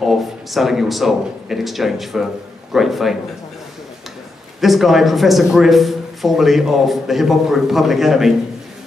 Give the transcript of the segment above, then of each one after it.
of selling your soul in exchange for great fame. This guy, Professor Griff, formerly of the hip hop group Public Enemy,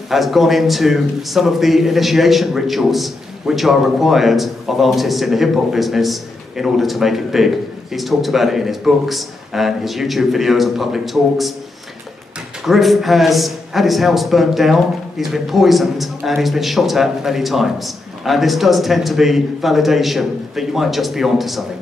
has gone into some of the initiation rituals which are required of artists in the hip hop business in order to make it big. He's talked about it in his books and his YouTube videos and public talks. Griff has had his house burnt down, he's been poisoned, and he's been shot at many times. And this does tend to be validation that you might just be onto something.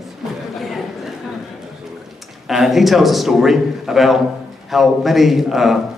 And he tells a story about how many uh,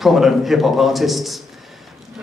prominent hip hop artists,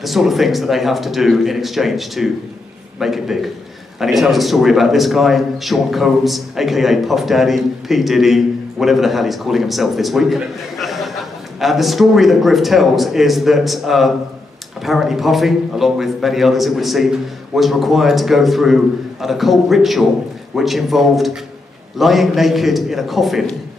the sort of things that they have to do in exchange to make it big. And he tells a story about this guy, Sean Combs, aka Puff Daddy, P. Diddy, whatever the hell he's calling himself this week. And the story that Griff tells is that uh, apparently Puffy, along with many others it would seem, was required to go through an occult ritual which involved lying naked in a coffin,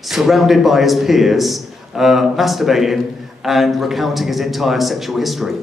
surrounded by his peers, uh, masturbating and recounting his entire sexual history.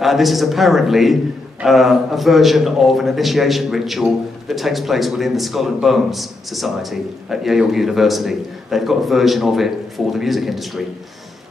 And this is apparently uh, a version of an initiation ritual that takes place within the Skull and Bones Society at Yale University. They've got a version of it for the music industry.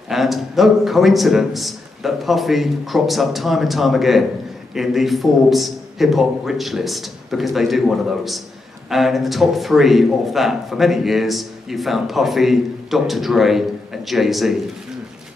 And no coincidence that Puffy crops up time and time again in the Forbes hip hop rich list because they do one of those. And in the top three of that for many years, you found Puffy, Dr. Dre, and Jay Z.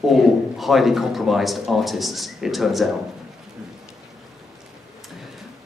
All highly compromised artists, it turns out.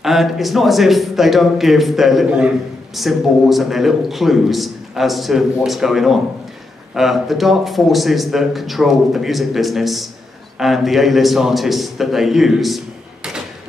And it's not as if they don't give their little symbols and their little clues as to what's going on. Uh, the dark forces that control the music business and the A-list artists that they use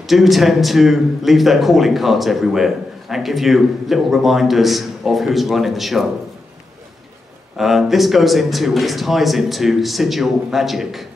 do tend to leave their calling cards everywhere and give you little reminders of who's running the show. Uh, this goes into, this ties into sigil magic,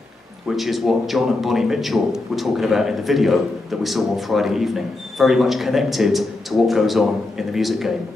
which is what John and Bonnie Mitchell were talking about in the video that we saw on Friday evening. Very much connected to what goes on in the music game.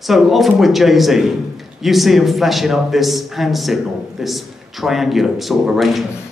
So often with Jay-Z, you see him flashing up this hand signal, this triangular sort of arrangement.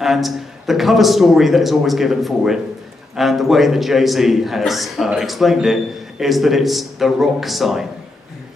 And the cover story that is always given for it, and the way that Jay Z has uh, explained it, is that it's the rock sign.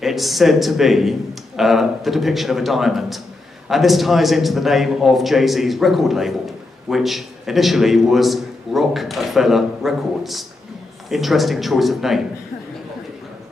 It's said to be uh, the depiction of a diamond. And this ties into the name of Jay Z's record label, which initially was Roc-A-Fella Records. Interesting choice of name.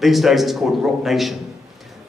These days it's called Roc Nation.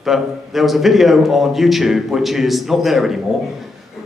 But there was a video on YouTube, which is not there anymore,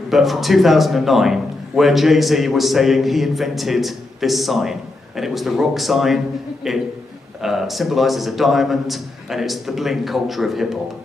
but from 2009, where Jay Z was saying he invented this sign. And it was the rock sign, it uh, symbolizes a diamond, and it's the bling culture of hip hop.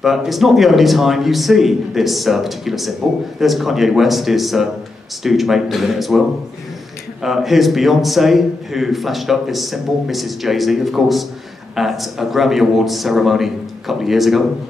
But it's not the only time you see this uh, particular symbol. There's Kanye West, his uh, stooge mate doing it as well. Uh, here's Beyonce, who flashed up this symbol, Mrs. Jay Z, of course, at a Grammy Awards ceremony a couple of years ago.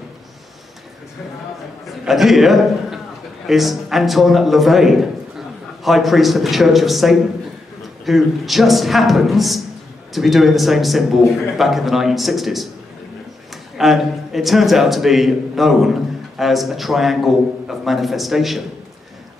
And here is Anton LaVey, High Priest of the Church of Satan, who just happens to be doing the same symbol back in the 1960s. And it turns out to be known as a triangle of manifestation.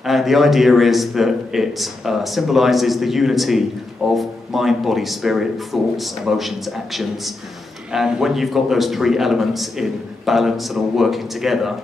And the idea is that it uh, symbolizes the unity of mind, body, spirit, thoughts, emotions, actions. And when you've got those three elements in balance and all working together,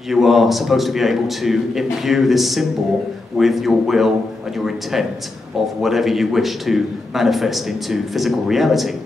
you are supposed to be able to imbue this symbol with your will and your intent of whatever you wish to manifest into physical reality.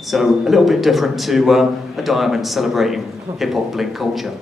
So a little bit different to uh, a diamond celebrating hip-hop bling culture.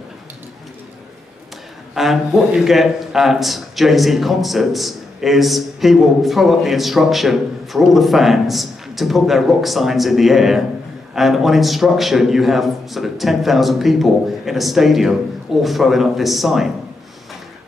And what you get at Jay-Z concerts is he will throw up the instruction for all the fans to put their rock signs in the air and on instruction you have sort of 10,000 people in a stadium all throwing up this sign.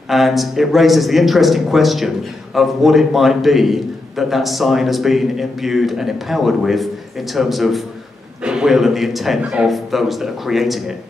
And it raises the interesting question of what it might be that that sign has been imbued and empowered with in terms of the will and the intent of those that are creating it.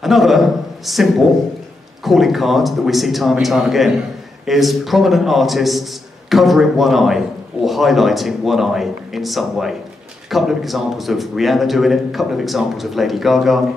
Another simple calling card that we see time and time again is prominent artists covering one eye or highlighting one eye in some way. A couple of examples of Rihanna doing it, a couple of examples of Lady Gaga.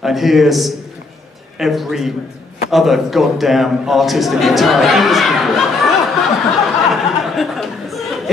And here's every other goddamn artist in the entire industry.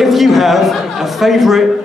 if you have a favourite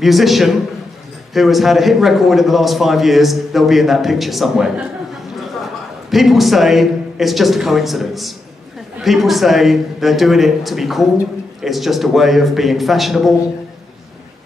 musician who has had a hit record in the last five years, they'll be in that picture somewhere. People say it's just a coincidence. People say they're doing it to be cool, it's just a way of being fashionable.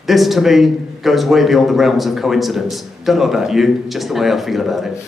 This, to me, goes way beyond the realms of coincidence. Don't know about you, just the way I feel about it.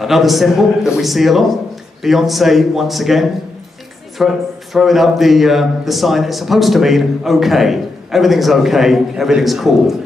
Another symbol that we see a lot, Beyonce once again, throw, throwing up the, uh, the sign, it's supposed to mean okay, everything's okay, everything's cool.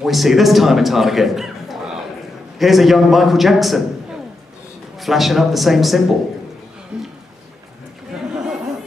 We see this time and time again. Here's a young Michael Jackson, flashing up the same symbol.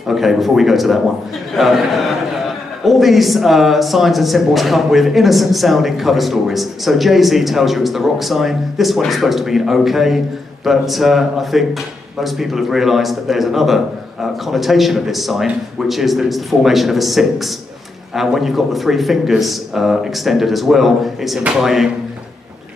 Okay, before we go to that one. Uh, all these uh, signs and symbols come with innocent sounding cover stories. So Jay Z tells you it's the rock sign. This one is supposed to mean okay, but uh, I think most people have realised that there's another uh, connotation of this sign, which is that it's the formation of a six. And when you've got the three fingers uh, extended as well, it's implying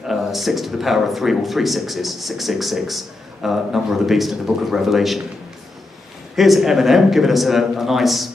uh, six to the power of three, or three sixes, 666, number of the beast in the book of Revelation. Here's Eminem giving us a, a nice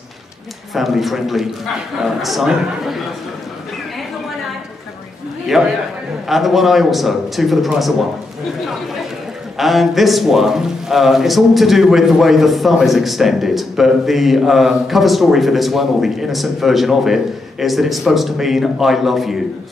family-friendly uh, sign. And the one eye. Yep, and the one eye also, two for the price of one. And this one, uh, it's all to do with the way the thumb is extended, but the uh, cover story for this one, or the innocent version of it, is that it's supposed to mean I love you.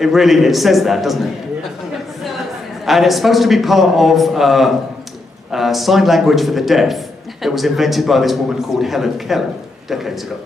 It really, it says that, doesn't it? And it's supposed to be part of uh, uh, sign language for the deaf that was invented by this woman called Helen Keller decades ago.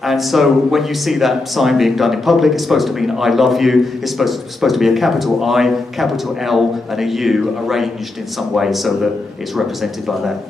And so when you see that sign being done in public, it's supposed to mean I love you. It's supposed to, supposed to be a capital I, capital L, and a U arranged in some way so that it's represented by that.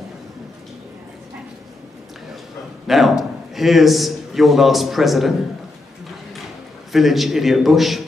Now, here's your last president, village idiot Bush,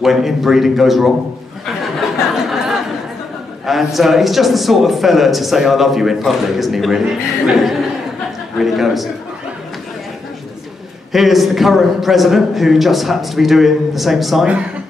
when inbreeding goes wrong. And uh, he's just the sort of fella to say I love you in public, isn't he, really? Really, really goes. Here's the current president who just happens to be doing the same sign,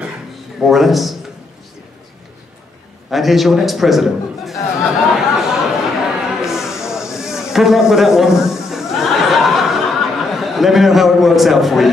more or less. And here's your next president. Good luck with that one. Let me know how it works out for you.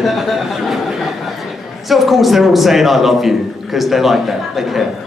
So, of course, they're all saying I love you because they like that, they care.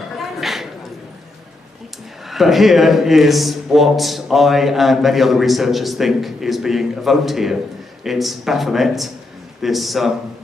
But here is what I and many other researchers think is being evoked here. It's Baphomet, this um,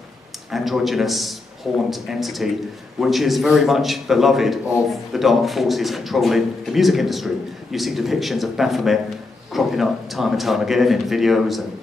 androgynous horned entity, which is very much beloved of the dark forces controlling the music industry. You see depictions of Baphomet cropping up time and time again in videos and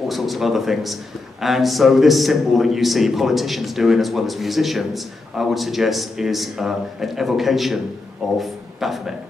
all sorts of other things. And so this symbol that you see politicians doing as well as musicians, I would suggest is uh, an evocation of Baphomet.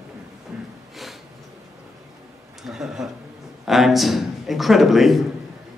and incredibly,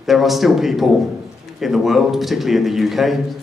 there are still people in the world, particularly in the UK,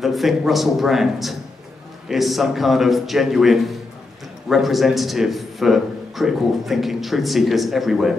that think Russell Brand is some kind of genuine representative for critical thinking truth seekers everywhere.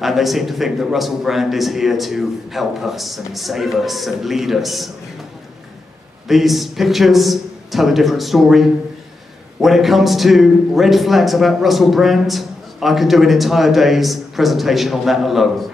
And they seem to think that Russell Brand is here to help us and save us and lead us. These pictures tell a different story. When it comes to red flags about Russell Brand, I could do an entire day's presentation on that alone.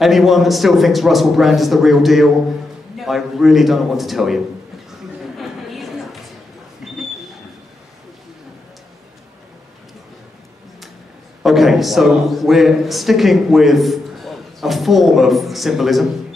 Anyone that still thinks Russell Brand is the real deal, I really don't know what to tell you. Okay, so we're sticking with a form of symbolism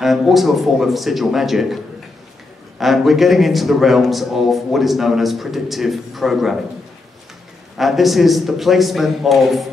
and also a form of sigil magic, and we're getting into the realms of what is known as predictive programming. And this is the placement of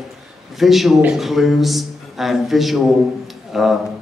visual clues and visual uh,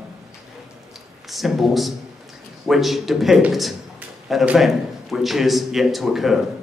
symbols which depict an event which is yet to occur.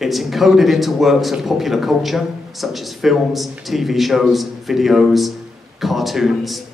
It's encoded into works of popular culture, such as films, TV shows, videos, cartoons,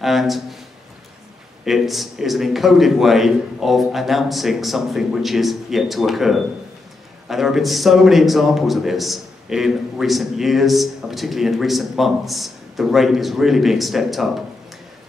and it is an encoded way of announcing something which is yet to occur. And there have been so many examples of this in recent years, and particularly in recent months. The rate is really being stepped up.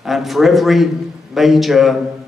And for every major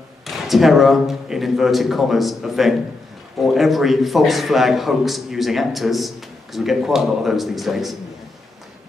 terror, in inverted commas, event, or every false flag hoax using actors, because we get quite a lot of those these days,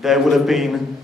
there will have been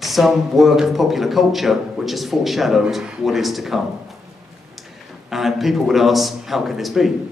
some work of popular culture which has foreshadowed what is to come. And people would ask, how can this be?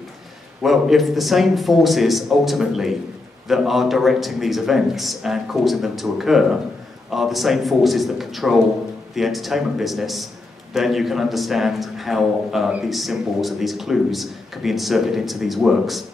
Well, if the same forces ultimately that are directing these events and causing them to occur are the same forces that control the entertainment business, then you can understand how uh, these symbols and these clues can be inserted into these works.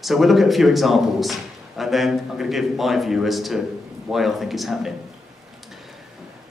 So we'll look at a few examples, and then I'm going to give my view as to why I think it's happening.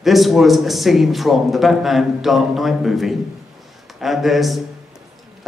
This was a scene from the Batman Dark Knight movie, and there's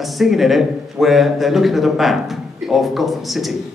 a scene in it where they're looking at a map of Gotham City.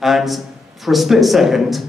And for a split second,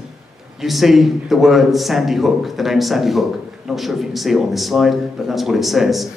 you see the word Sandy Hook, the name Sandy Hook. Not sure if you can see it on this slide, but that's what it says.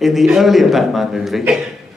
In the earlier Batman movie,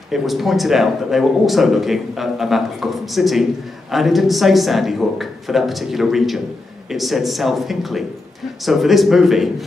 it was pointed out that they were also looking at a map of Gotham City, and it didn't say Sandy Hook for that particular region. It said South Hinckley. So for this movie,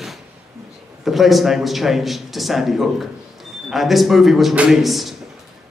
the place name was changed to Sandy Hook. And this movie was released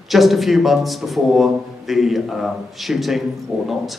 just a few months before the uh, shooting, or not,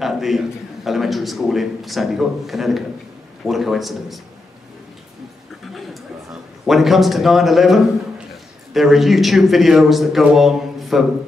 at the elementary school in Sandy Hook, Connecticut. What a coincidence. When it comes to 9-11, there are YouTube videos that go on for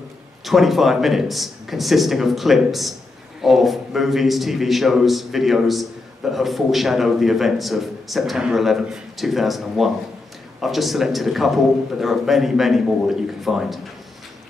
25 minutes, consisting of clips of movies, TV shows, videos that have foreshadowed the events of September 11th, 2001. I've just selected a couple, but there are many, many more that you can find.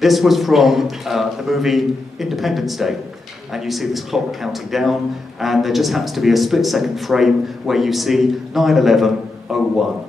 This was from uh, the movie Independence Day, and you see this clock counting down, and there just happens to be a split second frame where you see 9-11-01.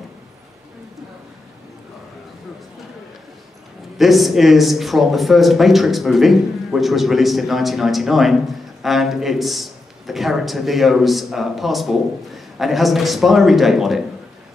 This is from the first Matrix movie, which was released in 1999, and it's the character Neo's uh, passport, and it has an expiry date on it.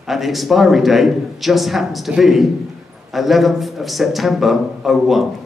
And the expiry date just happens to be 11th of September 01.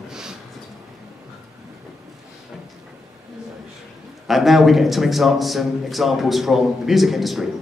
And now we get some, exa some examples from the music industry.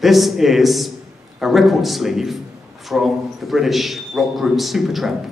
This is a record sleeve from the British rock group Supertramp.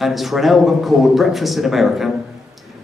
And it's for an album called Breakfast in America,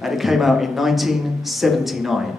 and it came out in 1979.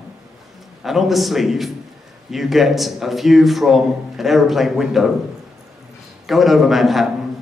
And on the sleeve, you get a view from an aeroplane window going over Manhattan.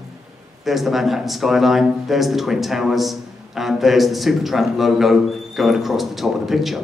There's the Manhattan skyline, there's the Twin Towers, and there's the Supertramp logo going across the top of the picture.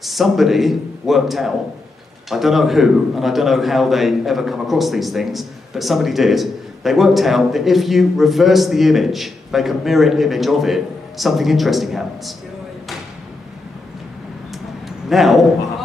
Somebody worked out, I don't know who, and I don't know how they ever come across these things, but somebody did. They worked out that if you reverse the image, make a mirror image of it, something interesting happens. Now.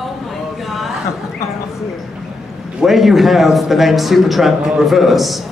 Where you have the name Supertramp in reverse,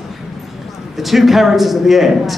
the two characters at the end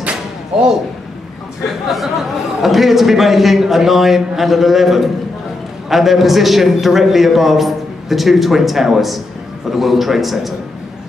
Oh, appear to be making a 9 and an 11, and they're positioned directly above the two twin towers of the World Trade Center.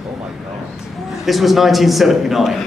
oh my God. This was 1979.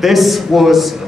This was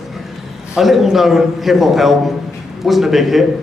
a little known hip hop album, wasn't a big hit,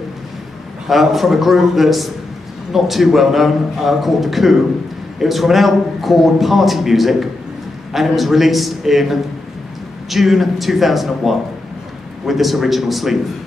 uh, from a group that's not too well known uh, called The Coup. It was from an album called Party Music, and it was released in June 2001 with this original sleeve.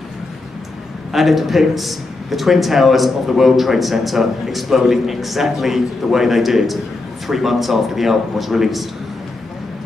And it depicts the Twin Towers of the World Trade Center exploding exactly the way they did three months after the album was released.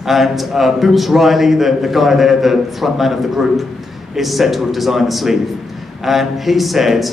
And uh, Boots Riley, the, the guy there, the frontman of the group, is said to have designed the sleeve. And he said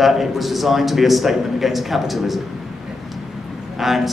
that it was designed to be a statement against capitalism. And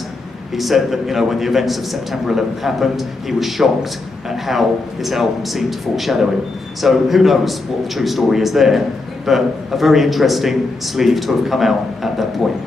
he said that, you know, when the events of September 11th happened, he was shocked at how this album seemed to foreshadow it. So who knows what the true story is there, but a very interesting sleeve to have come out at that point.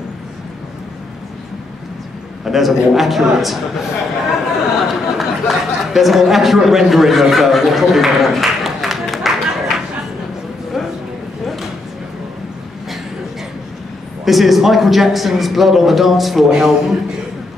And there's a more accurate, there's a more accurate rendering of uh, what probably went on. This is Michael Jackson's Blood on the Dance Floor album.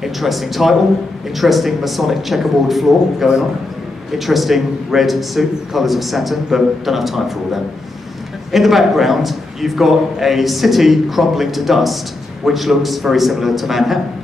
Interesting title, interesting Masonic checkerboard floor going on, interesting red suit, colours of Saturn, but don't have time for all that. In the background, you've got a city crumbling to dust, which looks very similar to Manhattan.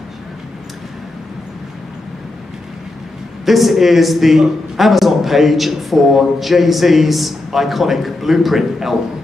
This is the Amazon page for Jay Z's iconic Blueprint album.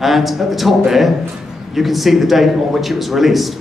And at the top there, you can see the date on which it was released.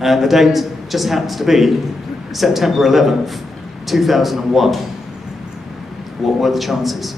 And the date just happens to be September 11th, 2001. What were the chances?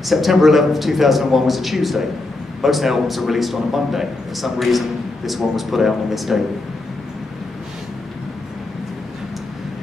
September 11th, 2001 was a Tuesday. Most albums are released on a Monday. For some reason, this one was put out on this date.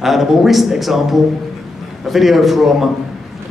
And a more recent example, a video from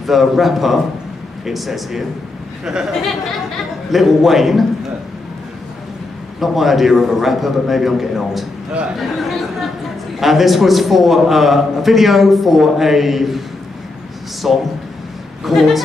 the rapper, it says here, Little Wayne. Not my idea of a rapper, but maybe I'm getting old. And this was for uh, a video for a song called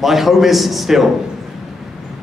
My Homies Still.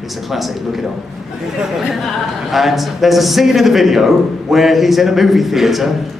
It's a classic, look it up. And there's a scene in the video where he's in a movie theatre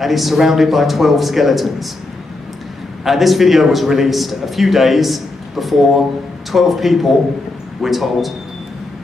and he's surrounded by 12 skeletons. And this video was released a few days before 12 people, we're told,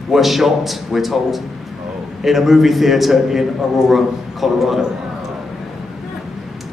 were shot, we're told, oh. in a movie theatre in Aurora, Colorado.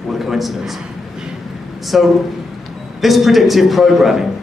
What a coincidence. So, this predictive programming,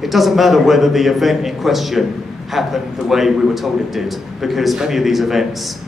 it doesn't matter whether the event in question happened the way we were told it did, because many of these events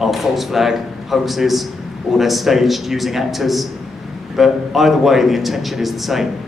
are false flag hoaxes or they're staged using actors. But either way, the intention is the same,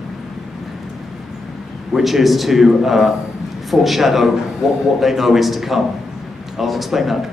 which is to uh, foreshadow what, what they know is to come. I'll explain that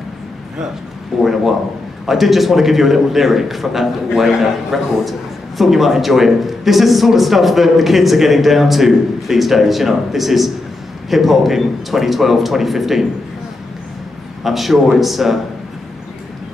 more in a while. I did just want to give you a little lyric from that little Wayne record. Thought you might enjoy it. This is the sort of stuff that the kids are getting down to these days, you know. This is hip hop in 2012, 2015. I'm sure it's uh,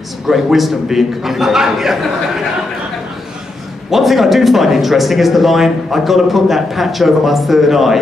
some great wisdom being communicated. One thing I do find interesting is the line, I've got to put that patch over my third eye.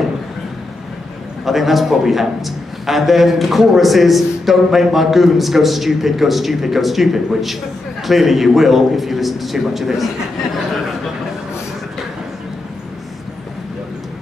I think that's probably happened. And then the chorus is, don't make my goons go stupid, go stupid, go stupid, which clearly you will if you listen to too much of this.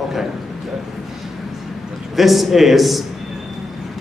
Okay. This is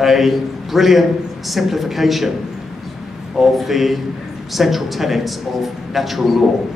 a brilliant simplification of the central tenets of natural law.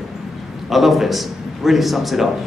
I love this, really sums it up.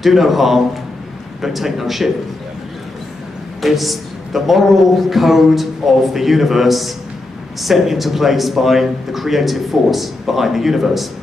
Do no harm, but take no shit. It's the moral code of the universe set into place by the creative force behind the universe.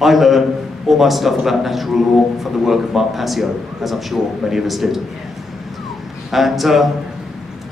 I learned all my stuff about natural law from the work of Mark Passio, as I'm sure many of us did. And uh,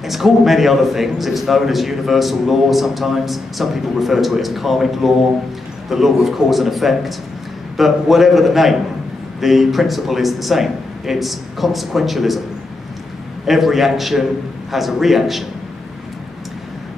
it's called many other things. It's known as universal law sometimes. Some people refer to it as karmic law, the law of cause and effect. But whatever the name, the principle is the same. It's consequentialism. Every action has a reaction.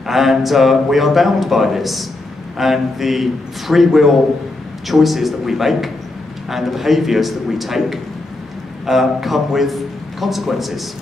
And uh, we are bound by this. And the free will choices that we make and the behaviours that we take uh, come with consequences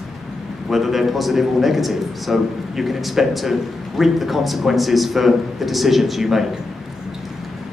whether they're positive or negative. So you can expect to reap the consequences for the decisions you make.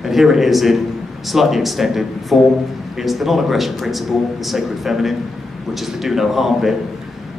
And here it is in slightly extended form. is the non-aggression principle, the sacred feminine, which is the do no harm bit,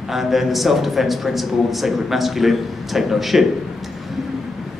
and then the self-defense principle, the sacred masculine, take no shit.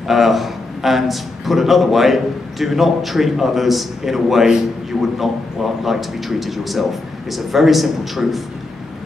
Uh, and put another way, do not treat others in a way you would not like to be treated yourself. It's a very simple truth,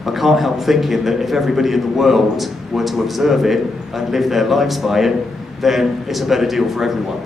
I can't help thinking that if everybody in the world were to observe it and live their lives by it, then it's a better deal for everyone.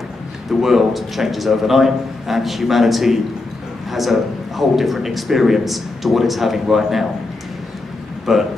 The world changes overnight and humanity has a whole different experience to what it's having right now. But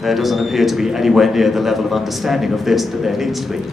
there doesn't appear to be anywhere near the level of understanding of this that there needs to be.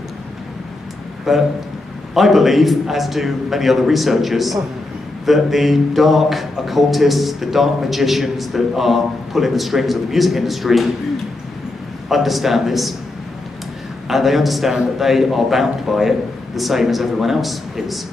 But I believe, as do many other researchers, that the dark occultists, the dark magicians that are pulling the strings of the music industry understand this, and they understand that they are bound by it the same as everyone else is.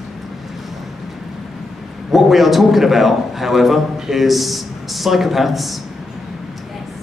What we are talking about, however, is psychopaths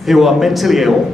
who are mentally ill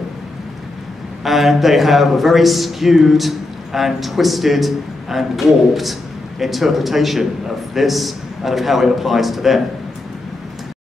and they have a very skewed and twisted and warped interpretation of this and of how it applies to them.